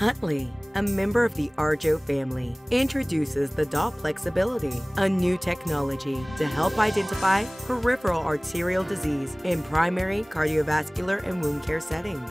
Huntleigh, a member of the Arjo family, introduces the Dopplex Ability, a new technology to help identify peripheral arterial disease in primary cardiovascular and wound care settings.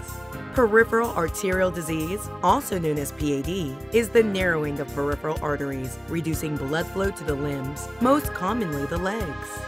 Peripheral arterial disease, also known as PAD, is the narrowing of peripheral arteries, reducing blood flow to the limbs, most commonly the legs.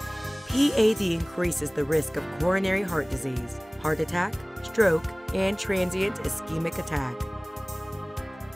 PAD increases the risk of coronary heart disease, heart attack, stroke, and transient ischemic attack.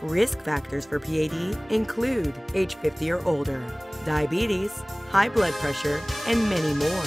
Risk factors for PAD include age 50 or older, diabetes, high blood pressure, and many more.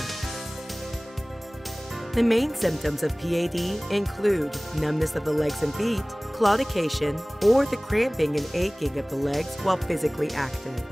The main symptoms of PAD include numbness of the legs and feet, claudication, or the cramping and aching of the legs while physically active.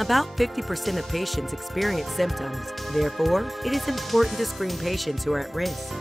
About 50% of patients experience symptoms, therefore, it is important to screen patients who are at risk.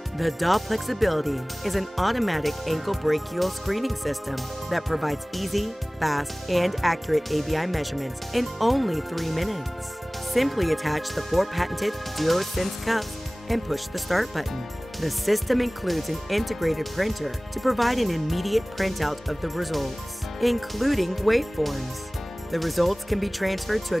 The Dopplex Ability is an automatic ankle brachial screening system that provides easy, fast, and accurate ABI measurements in only three minutes. Simply attach the four patented DuoSense cups and push the start button. The system includes an integrated printer to provide an immediate printout of the results, including waveforms. The results can be transferred to a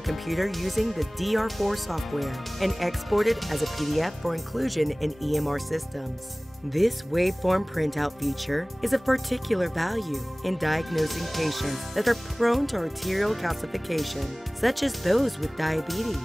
computer using the DR4 software and exported as a PDF for inclusion in EMR systems. This waveform printout feature is of particular value in diagnosing patients that are prone to arterial calcification, such as those with diabetes.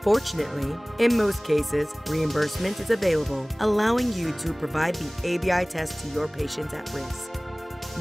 Fortunately, in most cases, reimbursement is available, allowing you to provide the ABI test to your patients at risk.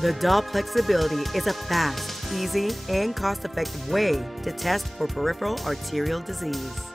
The Dopplex Ability is a fast, easy, and cost-effective way to test for peripheral arterial disease.